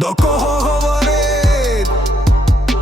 До кого говорить?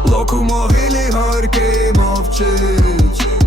Лок у могилі горький мовчить.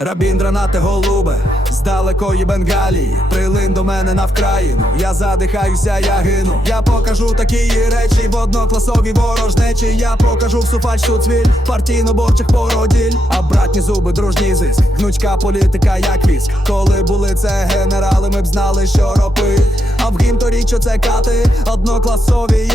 Рабіндранати голубе з далекої Бенгалії. Прилин до мене на вкраїну. Я задихаюся, я гину. Я покажу такі речі в однокласовій ворожнечі. Я покажу в суфальцю цвіль партійно-борчих породіль. А братні зуби, дружній зиск Гнучка політика, як віск. Коли були це генерали, ми б знали, що робить А в гімторі, що це кати, однокласові.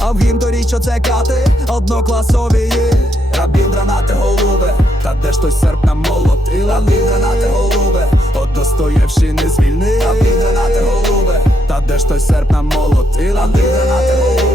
А в гімторі, що це кати, однокласові. Рабін гранати голубе, та де ж той серп на той серп на Дивна на рабін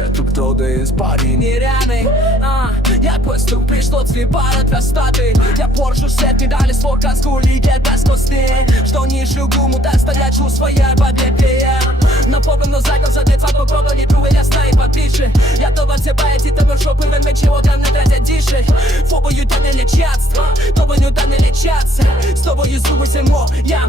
get up to this party нереальный а, Як поступиш, то твій пара для стати. Я поржу сет медали свой каску ліге без кости. Что ниже гуму, так стоять у своє баблепіє Наповнено зайком за детва поковані друге я знаю потише Я до вас себе дітами шопи ви мечі один не третя діше Фобою та не лечаться, тобою та не лечаться З тобою зуби зимо, ям,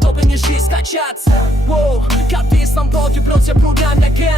тобі не жизнь качаться Воу, капіс нам проти проти програм яке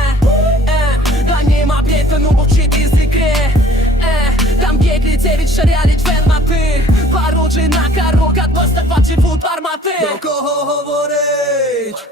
відшаряліть фермати Поруджена карука, 220 фут армати До кого говорить?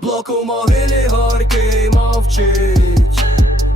Блок у могилі горький мовчить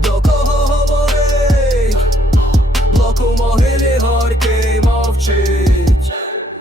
До кого говорить? Блок у могилі горький мовчить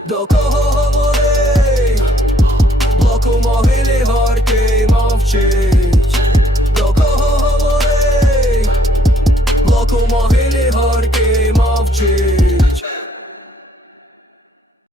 До кого